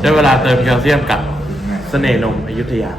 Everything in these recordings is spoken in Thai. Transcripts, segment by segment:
ได้เวลาเติมแคลเซียมกับเสน่ห์นมอยุธยา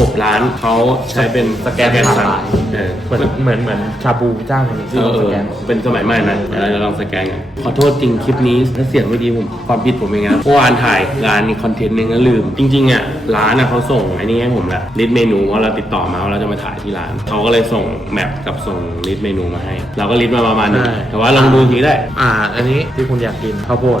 ระบบร้านเขาใช้เป็นสแกนสั่งเออเหมือนเหมือนเหมือนชาบูเจ้าหนึงเอที่อเราเอสอแกนเป็นสมัยใหม่นะเดี๋ยวเราจะลองสแกนกันขอโทษจริงคลิปนี้ถ้าเสียงไม่ดีผมความผิดผมเองนะเมื่อวานถ่ายงานอีกคอนเทนต์หนึงแล้วลืม จริงๆอะร้านอะเขาส่งไอ้นี่ให้ผมแหละลิสต์เมนูว่าเราติดต่อมาว่าเราจะมาถ่ายที่ร้านเขาก็เลยส่งแมปกับส่งลิสต์เมนูมาให้ เราก็ลิสต์มาประมาณนึงแต่ว่าลองดูทีได้อ่า อันนี้ที่คุณอยากกินข้าวโพด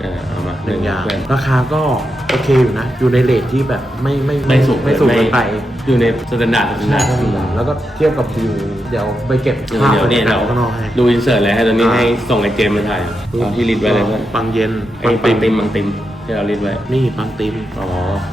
เออเอามาหนึ่งอย่างเพื่นราคาก็โอเคอยู่นะ อยู่ในเลทที่แบบไม่ไม่ไม่สูงไม่สูงเกินไป อยู่ในสแตนดาร์ดสแตนดาร์ด แล้วก็เทียบกับวิวเดี๋ยวไปเก็บเดี๋ยวภาพเดี๋ยวเนี่ยบรรเรายากาศข้างนอกให้ ดูอินเสิร์ตเลยให้ตอนนี้อ่า ให้ส่งไอเจมมาถ่ายเอาที่ลิสต์ไว้เลยเพื่อนปังเย็นไอ้ปังติมปังติมที่เราลิสต์ไว้นี่ปังติมอ๋อ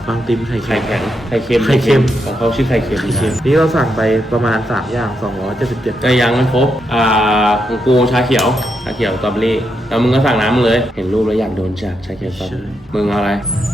ปังติมไข่ไข่เค็มแข็ง ไข่เค็มไข่เค็ม ของเขาชื่อไข่เค็มไข่เค็มนี่เราสั่งไปประมาณ 3 อย่าง 277ก็ยังไม่ครบอ่าของกูชาเขียวชาเขียวสตรอเบอรี่แล้วมึงก็สั่งน้ำมึงเลย เห็นรูปแล้วอยากโดนจากชาเขียวสตรอเบอรี่มึงเอาอะไร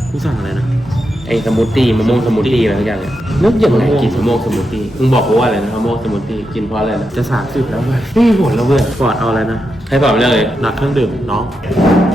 กูสั่งอะไรนะไอ้สมูทตี้มะม่วงสมูทตี้อะไรทุกอย่างเนี่ยนึกยังไงกินมะม่วงสมูทตี้มึงบอกกูว่าอะไรนะมะม่วงสมูทตี้กินเพราะอะไรนะจะ30แล้วเว้ยไม่มีผลแล้วเว้ยฟอร์ดเอาอะไรนะ ให้ตอบเรื่องเลยหนักเครื่องดื่มน้อง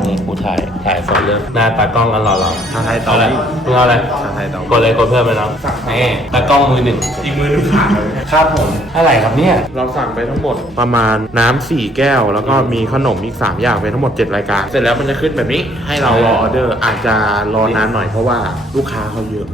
นี่กูถ่ายถ่ายสอนเรื่องหน้าตากล้องกันหล่อๆชาไทยต่อเอาอะไรมึงเอาอะไรชาไทยต่อกดเลยกดเพิ่มไปน้องนี่ตากล้องมือหนึ่งอีกมือนึงขาดเลยครับผมเท่าไหร่ครับเนี่ยเราสั่งไปทั้งหมดประมาณน้ำสี่แก้ว แล้วก็มีขนมอีก 3 อย่างเป็นทั้งหมด 7 รายการ เสร็จแล้วมันจะขึ้นแบบนี้ให้เรารอออเดอร์อาจจะรอนานหน่อยเพราะว่าลูกค้าเขาเยอะ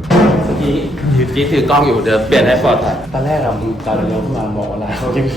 เมื่อกี้ยืนกี้ถือกล้องอยู่เดี๋ยวเปลี่ยนให้ฟอร์ดถ่ายตอนแรกอะมึงตอนเราเข้ามาบอกว่าร้านเขาจะมี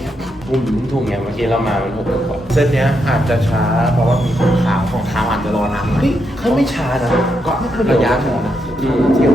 ทุ่มทุ่มไงเมื่อกี้เรามามันหกโมงกว่าเส้นเนี้ยอาจจะช้าเพราะว่ามีของขาวของขาวอาจจะรอนานหน่อยเฮ้ยเขาไม่ช้านะก็ระยะหนึ่งนะอืมเที่ยว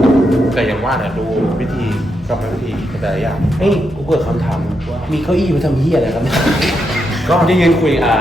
แต่อย่างว่าเนี่ยดูวิธีกรรมวิธีแต่ละอย่างเฮ้ยกูเกิดคำถามว่ามีเก้าอี้ไว้ทำเหี้ยอะไรครับเนี่ยก็ที่ยืนคุยอ่า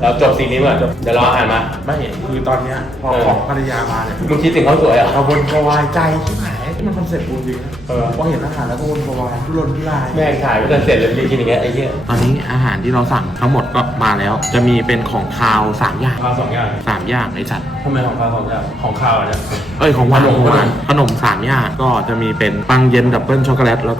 เราจบซีนนี้ก่อนเดี๋ยวรออาหารมาไม่คือตอนเนี้ยพอเออของภรรยามาเนี่ยมึงคิดถึงเขาสวยอะกระวนกระวายใจที่ไหน มันคอนเซ็ปต์กูจริงนะเออ พอเห็นอาหารแล้วก็วนกระวายทุรนทุรายแม่งถ่ายไม่ทันเสร็จเลยรีบกินอย่างเงี้ยไอ้เหี้ยตอนนี้อาหารที่เราสั่งทั้งหมดก็มาแล้ว จะมีเป็นของคาวสามอย่างข้าวสองอย่างสามอย่างไอ้สัตว์ทำไมของข้าวสองอย่างของข้าวอะเนี่ย เอ้ยของหวานขนมของหวานขนมขนมสามอย่างก็จะมีเป็นปังเย็นดับเบิลช็อกโกแลตแล้ว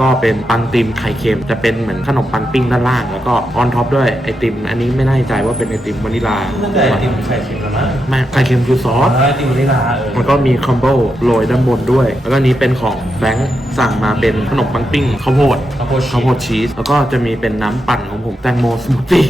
ก็เป็นปังติมไข่เค็มจะเป็นเหมือนขนมปังปิ้งด้านล่างแล้วก็ออนท็อปด้วยไอติม อันนี้ไม่แน่ใจว่าเป็นไอติมวานิลาน่าจะไอติมไข่เค็มแล้วมั้งไม่ไข่เค็มคือซอส ไอติมวานิลาเออมันก็มีคอมโบโรยด้านบนด้วย แล้วก็นี้เป็นของแบงค์สั่งมาเป็นขนมปังปิ้งข้าวโพดข้าวโพดชีส ข้าวโพดชีส แล้วก็จะมีเป็นน้ำปั่นของผมแตงโมสมูทตี้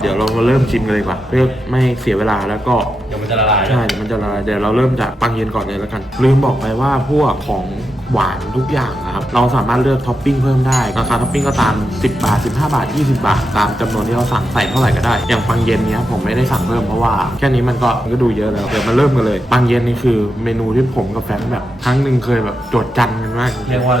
เดี๋ยวเรามาเริ่มชิมกันเลยดีกว่า เพื่อไม่เสียเวลาแล้วก็ เดี๋ยวมันจะละลาย ใช่เดี๋ยวมันจะละลายเดี๋ยวเราเริ่มจากปังเย็นก่อนเลยแล้วกัน ลืมบอกไปว่าพวกของ หวานทุกอย่างนะครับ เราสามารถเลือกท็อปปิ้งเพิ่มได้ ราคาท็อปปิ้งก็ตาม 10 บาท 15 บาท 20 บาท ตามจำนวนที่เราสั่งใส่เท่าไหร่ก็ได้ อย่างปังเย็นเนี้ยผมไม่ได้สั่งเพิ่มเพราะว่าแค่นี้มันก็มันก็ดูเยอะแล้ว เดี๋ยวมาเริ่มกันเลย ปังเย็นนี่คือเมนูที่ผมกับแฟนแบบครั้งหนึ่งเคยแบบโจดจันกันมากเรียกว่าอะ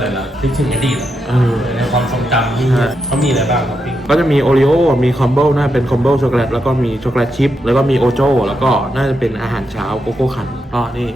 ไรนะคิดถึงอดีตอะเออในความทรงจำที่ใช่เขามีอะไรบ้างครับพี่ก็จะมีโอริโอมีคอมโบน่าเป็นคอมโบช็อกโกแลตแล้วก็มีช็อกโกแลตชิพแล้วก็มีโอโจแล้วก็น่าจะเป็นอาหารเช้าโกโก้คันก็นี่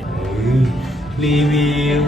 รีวิว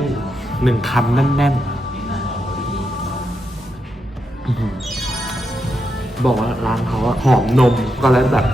หนึ่งคำแน่นๆอื้อหือบอกว่าร้านเขาอะหอมนมช็อกโกแลตแบบ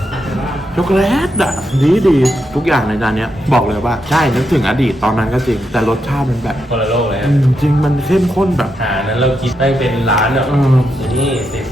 ช็อกโกแลตอะดีดีๆทุกอย่างในจานเนี้ย บอกเลยว่าใช่นึกถึงอดีตตอนนั้นก็จริง แต่รสชาติมันแบบคนละโลกเลยอือะมจริงมันเข้มข้นแบบอาหารนั้นเราคิดได้เป็นร้านแบบอืม นี่ซีฟู้ด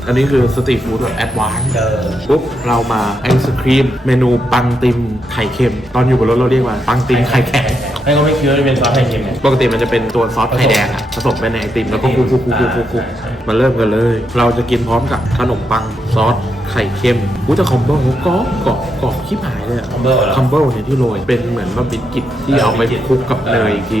อันนี้คือสตรีทฟู้ดแบบแอดวานซ์เจอปุ๊บเรามาไอศครีม เมนูปังติมไข่เค็ม ตอนอยู่บนรถเราเรียกว่าปังติมไข่แข็งให้เขาไม่คิดว่าจะเป็นซอสไข่เค็มเนี่ย ปกติมันจะเป็นตัวซอสไข่แดงอะผสมไปในไอติมแล้วก็คลุกคลุกคลุกคลุกคลุกคลุกใช่ใช่มาเริ่มกันเลย เราจะกินพร้อมกับขนมปังซอสไข่เค็มอุ้ยแต่คอมโบเขากรอบกรอบกรอบชิบหายเลยอะคอมเบอร์เหรอ คัมเบิลเนี่ยที่โรยเป็นเหมือนว่าบิสกิตที่เออเอาไปบิสกิตคลุกกับเนยอีกที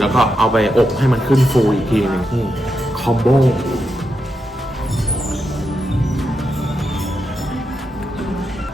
แล้วก็เอาไปอบให้มันขึ้นฟูอีกทีหนึ่งคอมโบ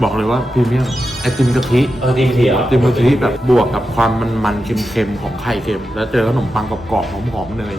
บอกเลยว่าพรีเมียมไอติมกะทิเออดีเถียวไอติมกะทิแบบบวกกับความมันมันๆเค็มๆของไข่เค็ม แล้วเจอขนมปังกรอบๆหอมๆเนย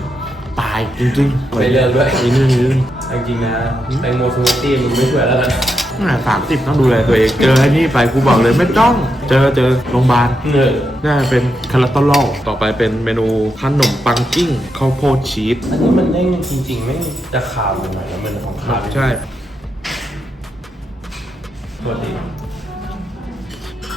ตายจริงๆไม่เลือกด้วยนี่นี่จริงๆนะแตงโมสมูทตี้มึงไม่ช่วยแล้วกันสามสิบต้องดูแลตัวเองเจอไอ้นี่ไปกูบอกเลยไม่ต้อง เจอเจอโรงพยาบาลเนื้อน่าจะเป็นคาราโตลอลต่อไปเป็นเมนูขนมปังกิ้งข้าวโพดชีสอันนี้มันได้จริงๆไม่จะขาวหน่อยแล้วมันของขาว ใช่ ตัวดี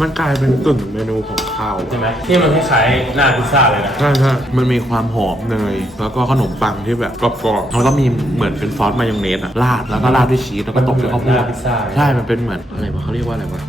มันกลายเป็นกึ่งเมนูของข้าวใช่ไหมที่มันคล้ายๆหน้าพิซซ่าเลยนะใช่ใช่มันมีความหอมเนย แล้วก็ขนมปังที่แบบกรอบๆแล้วก็มีเหมือนเป็นซอสมายองเนสอะราดแล้วก็ราดด้วยชีสแล้วก็ตบด้วยข้าวโพหดน้าพิซซ่าใช่ มันเป็นเหมือนอะไรวะเขาเรียกว่าอะไรวะ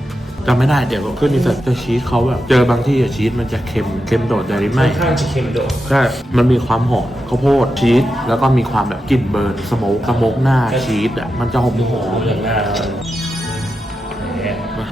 จำไม่ได้เดี๋ยวขึ้นนี่แต่แต่ชีสเขาแบบเจอบางที่อะชีสมันจะเค็มเค็มโดดแต่อันนี้ค่ไม่ อนข้างจะเค็มโดดใช่ มันมีความหอมข้าวโพดชีสแล้วก็มีความแบบกลิ่นเบิร์นสโมกสโมกหน้าชีสอะมันจะหอมหอมเหลืองหน้า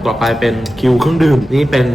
ต่อไปเป็นคิวเครื่องดื่ม นี่เป็น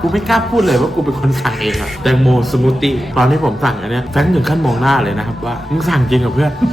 กูไม่กล้าพูดเลยว่ากูเป็นคนสั่งเองอะแตงโมสมูทตี้ตอนที่ผมสั่งอันเนี้ยแฟรงค์ถึงขั้นมองหน้าเลยนะครับว่ามึงสั่งจริงกับเพื่อนโอ้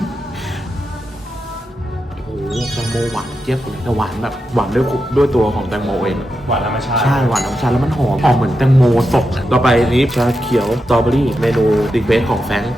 โหแตงโมหวานเจี๊ยบเลยแต่หวานแบบหวานด้วยกุด้วยตัวของแตงโมเองหวานธรรมชาติใช่หวานน้ำชาแล้วมันหอมหอมเหมือนแตงโมสดต่อไปนี้ชาเขียวสตรอเบอรี่เมนูดิเบสของแฟรงค์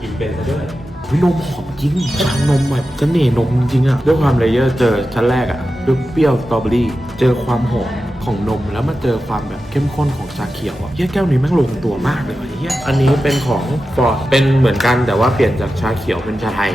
กินเป็นซะด้วยเฮ้ยนมหอมจริงชานมแบบเสน่ห์นมจริงอะด้วยความเลเยอร์เจอชั้นแรกอะด้วยเปรี้ยวสตรอเบอรี่ เจอความหอม ของนมแล้วมาเจอความแบบเข้มข้นของชาเขียวอะเฮียแก้วนี้แม่งลงตัวมากเลยว่ะเฮียอันนี้เป็นของฟอร์ดเป็นเหมือนกันแต่ว่าเปลี่ยนจากชาเขียวเป็นชาไทย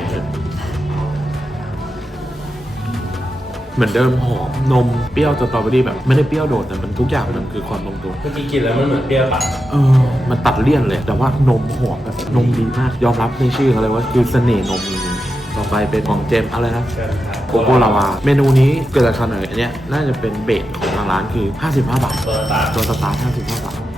เหมือนเดิมหอมนมเปรี้ยวสตรอเบอรี่แบบไม่ได้เปรี้ยวโดดแต่มันทุกอย่างมันคือความลงตัว เมื่อกี้กินแล้วมันเหมือนเปรี้ยวปากเออมันตัดเลี่ยนเลย แต่ว่านมหอมแบบนมดีมากยอมรับในชื่อเขาเลยว่าคือเสน่ห์นมจริงๆ ต่อไปเป็นของเจมส์อะไรนะเชิญครับโกโก้ลาวา เมนูนี้เกิดจากคาเนยอันเนี้ยน่าจะเป็นเบสของทางร้านคือ 55 บาทเปิดตาตัวสตาร์ท55 บาท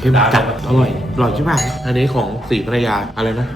เข้มจัดอร่อยอร่อยใช่ไหมอันนี้ของสีภรรยาอะไรนะ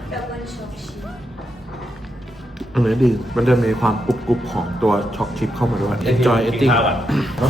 อันนี้ดีมันจะมีความกรุบกรุบๆของตัวช็อกชิปเข้ามาด้วย enjoy กิน eating ข้าวก่อน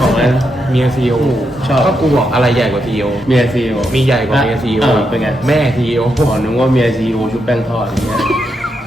ของอะไรนะเมียซีโอชอบ ก็กูบอกอะไรใหญ่กว่าซีโอเมียซีโอมีใหญ่กว่าเมียซีโอเป็นไง แม่ซีโออ๋อนึกว่าเมียซีโอชุบแป้งทอดอย่างเงี้ย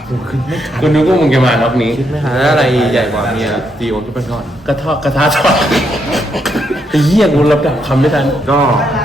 กูคิดไม่ทันคุณนึกว่ามึงจะมาล็อกนี้คิดไม่ทันแล้วอะไรใหญ่กว่าเมียซีโอที่เป็นทอดกระทอดกระทะทอด ไอ้เหี้ยกูรับดับคำไม่ทันก็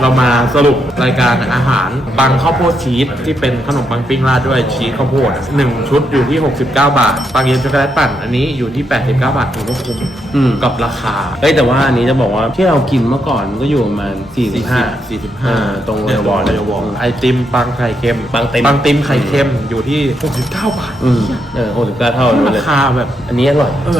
เรามาสรุปรายการอาหารปังข้าวโพดชีสที่เป็นขนมปังปิ้งราดด้วยชีสข้าวโพดหนึ่งชุดอยู่ที่ 69 บาท ปังเย็นช็อกโกแลตปั่นอันนี้อยู่ที่ 89 บาทถือว่าคุ้มอืมกับราคาเอ้ยแต่ว่าอันนี้จะบอกว่าที่เรากินเมื่อก่อนมันก็อยู่ประมาณ45 45อ่าตรงเรวอลเรวอลไอติมปังไข่เค็มปังติมปังติมไข่เค็มอยู่ที่ 69 บาทอืมเออหกสิบเก้าเท่าเลยราคาแบบอันนี้อร่อยเออ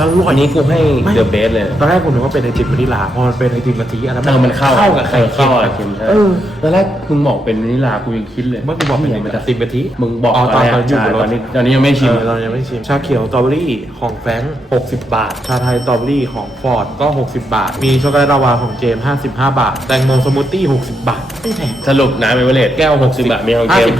อร่อยอันนี้กูให้ไม่เดอะเบสเลยตอนแรกผมนึกว่าเป็นไอติมวานิลลาพอมันเป็นไอติมกะทิอันนั้นเออมันเข้าเข้ากับไข่เข้าเค็มกับเค็มใช่เออตอนแรกมึงบอกเป็นวานิลลากูยังคิดเลยเมื่อกี้บอกเป็นไอติมกะทิมึงบอกอ๋อตอนแรกตอนอยู่ใช่บนรตถอนนี้ตอนนี้ยังไม่ชิม เออเรายังไม่ชิมชาเขียวสตรอเบอรี่ของแฟรงค์60 บาท ชาไทยสตรอเบอรี่ของฟอร์ดก็ 60 บาท มีช็อกโกแลตลาวาของเจมส์55 บาท แตงโมสมูทตี้ 60 บาทไม่แพงสรุปนะเบเวอร์เลตแก้วหกสิบบาทมีของเจมส์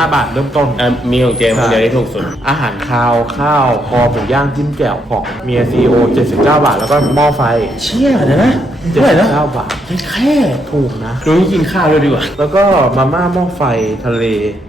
55 บาทเริ่มต้น อะมีของเจมส์คนเดียวที่ถูกสุด อาหารคาวข้าวคอหมูย่างจิ้มแจ่วของเมียซีโอ79 บาท แล้วก็หม้อไฟ เชี่ยเดี๋ยวนะเท่าไหร่นะ79บาทแค่ถูกนะดูนี่กินข้าวด้วยดีกว่า แล้วก็มาม่าหม้อไฟทะเล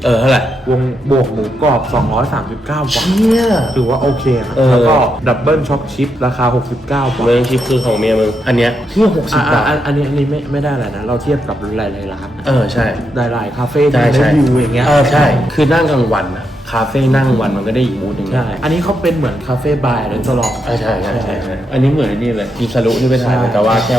เออเท่าไหร่วงบวกหมูกรอบ 239 บาทเชี่ยถือว่าโอเคนะเออแล้วก็ดับเบิลช็อกชิปราคา 69 บาทเมืองชิปคือของเมียมึงอันเนี้ยที่หกสิบอะบาทอะอันนี้อันนี้ไม่ไม่ได้อะไรนะ เราเทียบกับหลายๆร้านนะเออใช่หลายๆคาเฟ่ใช่ที่ใช่ได้วิวอย่างเงี้ยเออใช่ คือนั่งกลางวันอะ คาเฟ่นั่งวันมันก็ได้อีกมูดหนึ่งใช่ อันนี้เขาเป็นเหมือนคาเฟ่บาร์เลยตลอด ใช่ใช่ใช่ใช่ใช่อันนี้เหมือนไอ้นี่เลยกินซารุที่ไปถ่ายใช่ แต่ว่าแค่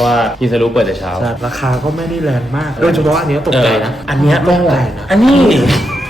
ว่ากินซารุเปิดแต่เช้า ใช่ราคาก็ไม่ได้แรงมาก โดยเฉพาะอันเนี้ยตกใจนะ เอออันเนี้ยแม่งตกอะไรใจนะอันนี้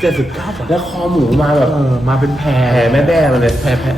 เจ็ดสิบเก้าบาทแล้วคอหมูมาแบบเออมาเป็นแพรแผ่แม่แบ้มาเลยแพรแพร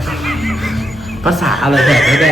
ภาษาอะไรแบบไม่ได้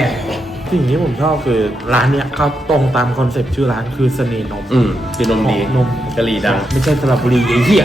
สิ่งที่ผมชอบคือร้านเนี้ยเขาตรงตามคอนเซ็ปต์ชื่อร้านคือเสน่ห์นมอืมกินนมดีนมกะหรี่ดัง ไม่ใช่สระบุรีไอ้เหี้ย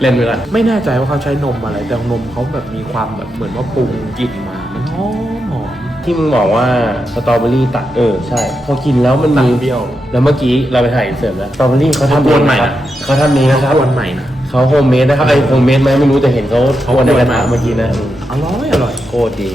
เล่นไปก่อนไม่แน่ใจว่าเขาใช้นมอะไร แต่นมเขาแบบมีความแบบเหมือนว่าปรุงกลิ่นมา มันหอมหอม ที่มึงบอกว่าสตรอเบอรี่ตัดเออใช่ พอกินแล้วมันตัดมีเปรี้ยว แล้วเมื่อกี้เราไปถ่ายอินเสิร์ตแล้วสตรอเบอรี่เขาทำเขากวนใหม่เองนะเขาทำเองนะครับวันใหม่นะ เขาโฮมเมดนะครับไอโฮมเมดไหมไม่รู้แต่เห็นเขาเขากวนในกระทะกวนมาเมื่อกี้นะอืมอร่อยอร่อย โคตรดี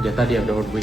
เดี๋ยวตาเดียวโดนวี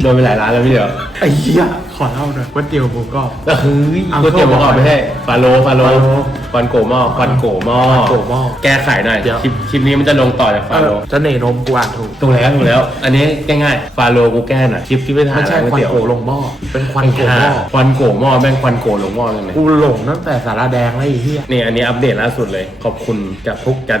โดนไปหลายร้านแล้วพี่เดียวไอ้เหี้ยขอเล่าหน่อยก๋วยเตี๋ยวหมูกรอบก็คือเอาก๋วยเตี๋ยวหมูกรอบไม่ใช่ฟาโลฟาโลฟาโลควันโกหม้อควันโกหม้อควันโกหม้อแก้ไขหน่อยเดี๋ยว คลิปคลิปนี้มันจะลงต่อจากฟาโลเสน่ห์นมกูอ่านถูกถูกแล้วถูกแล้ว อันนี้ง่ายๆฟาโลกูแก้หน่อยคลิปที่ไปถ่ายไม่ใช่ร้านควันก๋วยเตี๋ยวโกลงหม้อเป็นควันโกหม้อควันโกหม้อแม่งควันโกลงหม้อเลยไหม กูหลงตั้งแต่สาราแดงแล้วไอ้เหี้ย นี่อันนี้อัปเดตล่าสุดเลย ขอบคุณจากทุกการ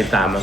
ติดตามนะ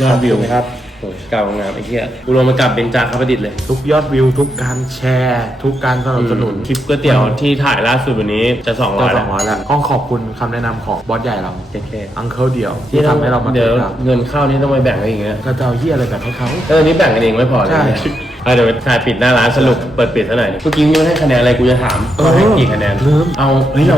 ยอดวิวขอบคุณครับหโอ้ยเก่างามไอ้เหี้ยกูลงมากับเบนจาคาประดิษฐ์เลย ทุกยอดวิวทุกการแชร์ ทุกการสนับสนุนคลิปก๋วยเตี๋ยวที่ถ่ายล่าสุดวันนี้จะสองร้ก็อยสแล้อวงร้อยแล้วต้องขอบคุณคำแนะนำของบอสใหญ่เราแค่อังเคิลเดียวที่ทำให้เรามาเดี๋ยวติดตามเงินเข้านี่ต้องไปแบ่งกันอีกนะก็จะเอาเฮียอะไรแบบให้เขา เออนี่แบ่งกันเองไม่พอเลยใช่เนี่ย อะเดี๋ยวถ่ายปิดหน้าร้านสรุปเปิดปิดเท่าไหร่เมื่อกี้มึงให้คะแนนอะไรกูจะถามเออว่าให้กี่คะแนน ลืม เอาเฮ้ยเรา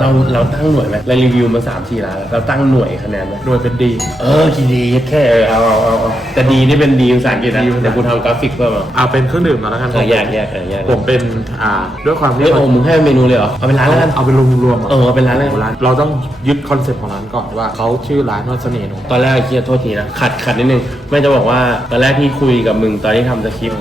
เราเราตั้งหน่วยไหมเรารีวิวมาสามสี่ร้านแล้วเราตั้งหน่วยคะแนนไหมหน่วยเป็นดี เออกี่ดีแค่เออเอาเอาเอาเอาแต่ดีนี่เป็นดีภาษาอังกฤษนะดีภาษาเดี๋ยวกูทำกราฟิกเพิ่มเอาเอาเป็นเครื่องดื่มก่อนแล้วกันเออแยกแยกเออแยกผมเป็นอ่า ด้วยความที่เฮ้ยโอ้มึงให้เมนูเลยเหรอเอาเป็นร้านแล้วกันเอาเป็นรวมๆะเออเอาเป็นร้านเลยร้านเราต้องยึดคอนเซ็ปต์ของร้านก่อนว่าเขาชื่อร้านว่าเสน่ห์หนมตอนแรกเครียดโทษทีนะขัดขัดนิดนึงไม่จะบอกว่าตอนแรกที่คุยกับมึงตอนที่ทำสคริปต์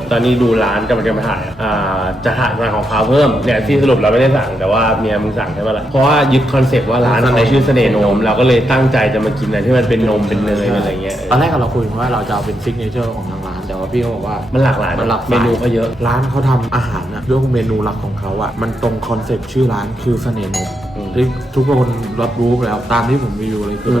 ตอนนี้ดูร้านกำลังจะมาถ่ายอะอ่าจะถ่ายมาของเขาเพิ่มเนี่ยที่สรุปเราไม่ได้สั่งแต่ว่าเมียมึงสั่งใช่ไหมล่ะเพราะว่ายึดคอนเซปต์ว่าร้านเขาชื่อเสน่ห์นมเราก็เลยตั้งใจจะมากินอะไรที่มันเป็นนมเป็นเนยอะไรเงี้ยตอนแรกเราคุยกันว่าเราจะเอาเป็นซิกเนเจอร์ของทางร้าน แต่ว่าพี่เขาบอกว่ามันหลากหลายมันหลากหลายเมนูก็เยอะร้านเขาทำอาหารนะด้วยเมนูหลักของเขาอะมันตรงคอนเซ็ปต์ชื่อร้านคือเสน่ห์นมอืม ที่ทุกคนรับรู้ไปแล้วตามที่ผมรีวิวเลยคืออ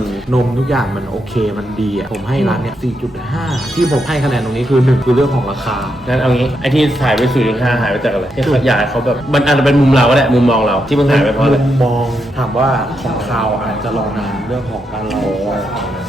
มนมทุกอย่างมันโอเคมันดีอะผมให้ร้านเนี้ย4.5 ที่ผมให้คะแนนตรงนี้คือหนึ่งคือเรื่องของราคา งั้นเอางี้ไอ้ที่ถ่ายไปสู่จุดห้าหายไปจากอะไรที่เขาอยากให้เขาแบบมันอาจจะเป็นมุมเราก็ได้มุมมองเราที่มึงถ่ายไปเพราะอะไรมุมมองถามว่าของคาวอาจจะรอนานเรื่องของการรอ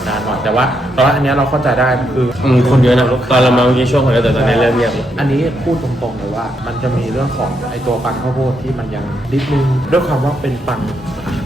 นานหน่อยแต่ว่าตอนอันเนี้ยเราเข้าใจได้คืออืมคนเยอะนะตอนเรามาเมื่อกี้ช่วงคนเยอะแต่ตอนนี้เริ่มเงียบแล้ว อันนี้พูดตรงๆเลยว่า มันจะมีเรื่องของไอตัวปังข้าวโพดที่มันยังนิดนึงด้วยความว่าเป็นปัง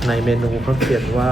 ในเมนูเขาเขียนว่า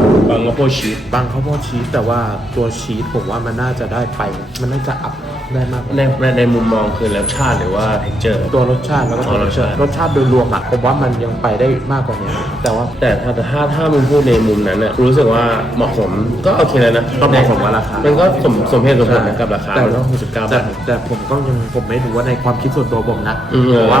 บางก็โพชีสปังข้าวโพดชีสแต่ว่าตัวชีสผมว่ามันน่าจะได้ไป มันน่าจะอัพ ได้มากกว่าในในในมุมมองคือรสชาติหรือว่า texture ตัวรสชาติแล้วก็อ๋อรสชาติ รสชาติโดยรวมอะผมว่ามันยังไปได้มากกว่านี้ แต่ว่า แต่ถ้าแต่ถ้าถ้ามึงพูดในมุมนั้นน่ะกูรู้สึกว่าเหมาะสมก็โอเคแล้วนะก็เหมาะสมกับราคามั นก็สมสมเหตุสมผลนะกับราคาแต่มันต้อง69บแต่าท แต่ผมก็ยังผมไม่รู้ว่าในความคิดส่วนตัวผมนะอืมเพราะว่า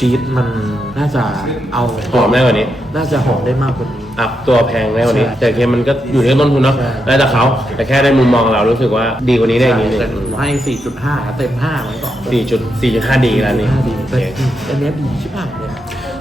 ชีสมันน่าจะเอาหอมได้กว่านี้ น่าจะหอมได้มากกว่านี้อัพตัวแพงได้กว่านี้ ใช่แต่โอเคมันก็อยู่ที่ต้นทุนเนาะใช่ แล้วแต่เขาแต่แค่ในมุมมองเรารู้สึกว่าดีกว่านี้ได้อีกนิดนึแต่งผมให้4.5เต็ม5มันก็สี่จุดสี่จุดห้าดีแล้วนี่5ดีโอแต่เคอันเนี้ยดีชิบหายเลย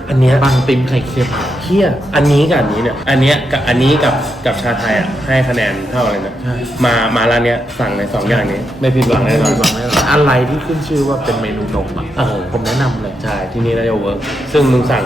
อันเนี้ย บางติมไข่เค็มเที่ยอันนี้กับอันนี้เนี่ย อันเนี้ยกับอันนี้กับกับชาไทยอะให้คะแนนเท่าเลยนะใช่มามาร้านเนี้ยสั่งในสองอย่างนี้ ไม่ผิดหวังแน่นอนบางไม่หรอกอะไรที่ขึ้นชื่อว่าเป็นเมนูนมอะเออ ผมแนะนำเลยใช่ที่นี่น่าจะเวิร์กซึ่งมึงสั่ง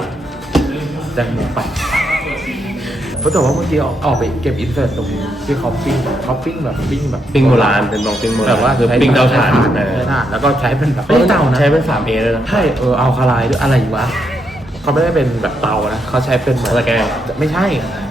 แตงโมไป เพราะแต่ว่าเมื่อกี้ออกออกไปเก็บอินเสิร์ตตรงที่เขาปิ้งแบบเขาปิ้งแบบปิ้งแบบปิ้งโบราณเป็นบองปิ้งโบราณแบบว่าคือใช้ปิ้งเตาถ่านใช้เออถ่านแล้วก็ใช้เป็นแบบไม่ใช่เตานะใช้เป็นสามเอเลยนะใช่เออเอาคาไลด้วยอะไรอยู่วะเขาไม่ได้เป็นแบบเตานะเขาใช้เป็นเหมือนตะแกรงไม่ใช่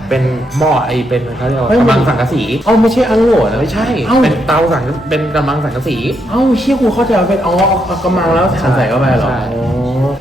เป็นหม้อไอเป็นเขาเรียกว่าเฮ้ยกระมังมันสังกะสีเอ้าไม่ใช่อังโง่นะไม่ใช่เอ้าเป็นเตาสังเป็นกระมังสังกะสีเอ้าเชี่ยกูเข้าใจว่าเป็นอ๋อเอาเอากระมังแล้วถ่านใส่เข้าไปเหรอใช่อ๋อ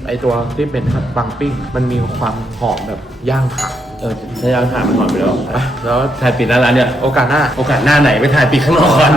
ไอตัวที่เป็นปังปิ้งมันมีความหอมแบบย่างผัก เออถ้ายางถ่านมันหอมไปแล้วอะแล้วถ่ายปิดหน้าร้านเนี่ย โอกาสหน้า โอกาสหน้าไหนไปถ่ายปิดข้างนอกก่อน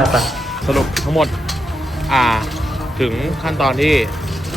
สรุปทั้งหมด อ่า ถึงขั้นตอนที่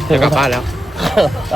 จะกลับบ้านแล้ว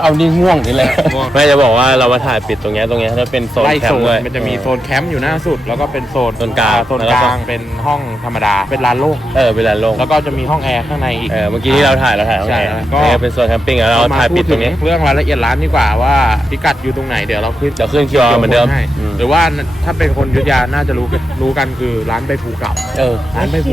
เอานี่ง่วงนี่แหละง่วงแม่จะบอกว่าเรามาถ่ายปิดตรงเนี้ยตรงเนี้ยจะเป็นโซนไล่แคมโซป์นด้วย มันจะมีโซนแคมป์อยู่หน้าสุด แล้วก็เป็นโซนโซนกลางอ่โซนกลางเป็นห้องธรรมดา เป็นลานโล่งเออเป็นลานโล่งแล้วก็จะมีห้องแอร์ข้างในอีก เออเมื่อกี้ที่เราถ่ายเราถ่ายตรงไหนใช่ก็ก็เป็นโซนแคมปิ้งแล้วเราถ่ายปิดตรงนี้เรื่องรายละเอียดร้านดีกว่าว่าพิกัดอยู่ตรงไหนเดี๋ยวเราขึ้นเดี๋ยวขึ้นคิวอาร์เหมือนเดิมให้อืมหรือว่าถ้าเป็นคนอยุธยาน่าจะรู้กันรู้กันคือร้านใบภูเก่า เออร้านใบภู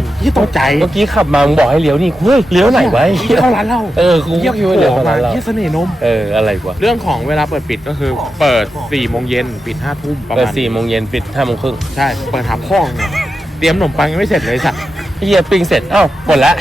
ที่ตกใจเมื่อกี้ขับมามึงบอกให้เลี้ยวนี่เฮ้ยเลี้ยวไหนไว้ ที่เข้าร้านเราเออกูเยี่ยมคิดว่าโผเลี้ยวล่เข้ามาร้านเรา ที่เสน่ห์นม เอออะไรวะเรื่องของเวลาเปิดปิดก็คือ เปิด4ี่โมงเย็นปิด5้าทุ่มประเปิดมาณสี่โมงเย็นปิดห้าโมงครึ่งใช่ เปิดถามข้องเนี่ยเตรียมขนมปังยังไม่เสร็จเลยสัตว์ เฮียปิ้งเสร็จอ้าวหมดแล้ว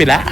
ปิดแล้ว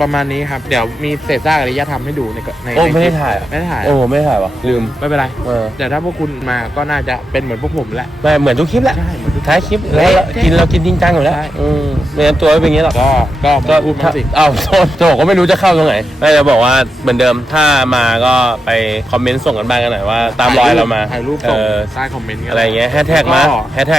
ประมาณนี้ครับ เดี๋ยวมีเศษซากอารยธรรมให้ดูในในโอ้ในไม่ได้คลิปถ่ายเหรอไม่ได้ถ่าย โอ้ไม่ได้ถ่ายวะลืม ไม่เป็นไร เออเดี๋ยวถ้าพวกคุณมาก็น่าจะเป็นเหมือนพวกผมแหละไม่เหมือนทุกคลิปแหละ ใช่เหมือนทุกท้ายคลิปแล้วเรากินเรากินจริงจังอยู่แล้วใช่อืมไม่งั้นตัวไม่เป็นอย่างนี้หรอก ก็ก็ก็มาพูดมาสิ อ้าวโทษโจก็ไม่รู้จะเข้าตรงไหนแม่จะบอกว่าเหมือนเดิมถ้ามาก็ไปคอมเมนต์ส่งกันบ้างกันหน่อยว่าตามรอยเรามาถ่ายรูปเอส่งอใต้คอมเมนต์กันอะไรอย่างเงี้ยแฮชแท็กมาก็แฮชแท็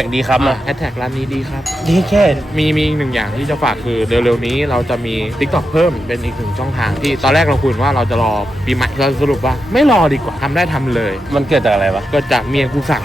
กดีครับมาแฮชแท็กร้านนี้ดีครับ ดีแค่ มีมีอีกหนึ่งอย่างที่จะฝากคือเร็วๆนี้เราจะมี t ิ k t o k เพิ่มเป็นอีกหนึ่งช่องทางที่ตอนแรกเราคุยว่าเราจะรอปีใหม่เราสรุปว่า ไม่รอดีกว่าทำได้ทำเลย มันเกิดจากอะไรวะก็จากเมียกูสั่ง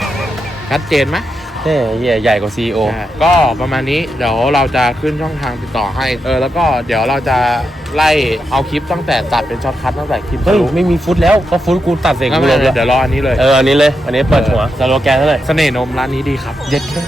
ชัดเจนไหม เฮ้ยเหี้ยใหญ่กว่าซีโอ ใช่ก็ประมาณนี้เดี๋ยวเราจะขึ้นช่องทางติดต่อให้ เออ แล้วก็เดี๋ยวเราจะไล่เอาคลิปตั้งแต่ตัดเป็นช็อตคัทตั้งแต่คลิปเฮ้ย ไม่มีฟุตแล้วก็ฟุตกูตัดเสร็จงั้นกูไม่ลเป็นงไรแล้วเดี๋ยวรออันนี้เลยเอออันนี้เลย อันนี้เปิดหัวสโลแกนเท่าไหร่เสน่ห์นมร้านนี้ดีครับเย็ดแค่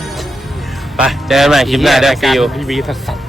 ไปเจอกันใหม่คลิปหน้าเดี๋ยวซีรายอูการทีวีสัส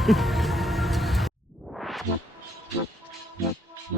ชน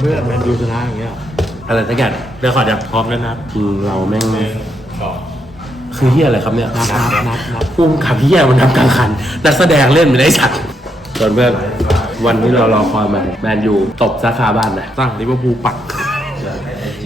เพื่อนแมนยูชนะอย่างเงี้ยอะไรสักอย่างเดี๋ยวขอจะพร้อมแล้วนะคือเราแม่งคือเฮียอะไรครับเนี่ยนับนับนับนับพุ่งขับเฮียมันทำกลางคันนักแสดงเล่นไม่ได้สัตว์ ส่วนเพื่อนวันที่เรารอคอยมันแมนยูตบสาขาบ้านนะตั้งลิเวอร์พูลปัก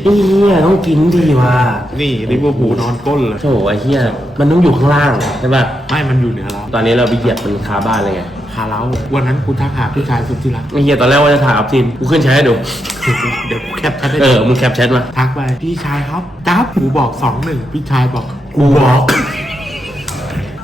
เฮียต้องกินดีว่ะนี่ลิเวอร์พูลนอนก้นเลยโถไอ้เฮียมันต้องอยู่ข้างล่างใช่ป่ะไม่มันอยู่เหนือเราตอนนี้เราไปเหยียบมันคาบ้านเลยไงคาเล้าวันนั้นกูทักหาพี่ชายสุดที่รักไอ้เฮียตอนแรกว่าจะถ่ายอัพทีนกูขึ้นแชทให้ดูเดี๋ยวกูแคปทันได้เออมึงแคปแชทมาทักไปพี่ชายครับจ้าบกูบอกสองหนึ่งพี่ชายบอกกูบอก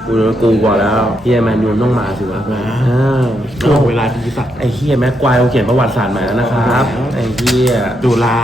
กูกูบอกแล้วเฮียแมนยูต้องมาสิวะมาเออช่วงเวลาดีสัตว์ไอ้เฮียแม็กควายเขาเขียนประวัติศาสตร์มาแล้วนะครับ ไอ้เฮียดูลา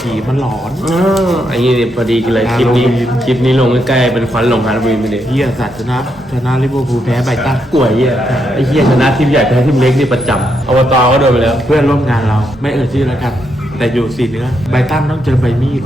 ขี่มันหลอนเออไอ้นี่พอดีกันเลยคลิปนี้ฮาโลวีนคลิปนี้ลงใกล้ๆเป็นควันลงฮาร์ดวีนไปเลยเฮียสัตว์ชนะชนะลิเวอร์พูลแพ้ไบรตันกลัวไอ้เฮียไอ้เฮียชนะทีมใหญ่แพ้ทีมเล็กนี่ประจำอบตก็โดนไปแล้ว เพื่อนร่วมงานเราไม่เอ่ยชื่อแล้วกัน แต่อยู่สีเนื้อไบรตันต้องเจอใบมีด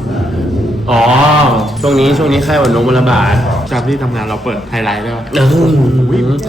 อ๋อ ช่วงนี้ช่วงนี้ไข้หวัดนกมันระบาดจำที่ทำงานเราเปิดไฮไลท์ได้ปะเออ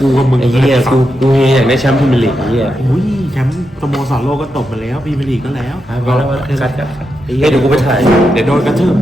กูกับมึงไอ้เฮียกูกูอยากได้แชมป์พรีเมียร์ลีกไอ้เฮียอุ้ยแชมป์สโมสรโลกก็ตบมาแล้วพรีเมียร์ลีกก็แล้วก็แล้วคัดกันเฮ้ยเดี๋ยวกูไปถ่ายเดี๋ยวโดนกระทืบ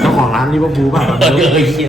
เจ้าของร้านลิเวอร์พูลป่ะเออเฮีย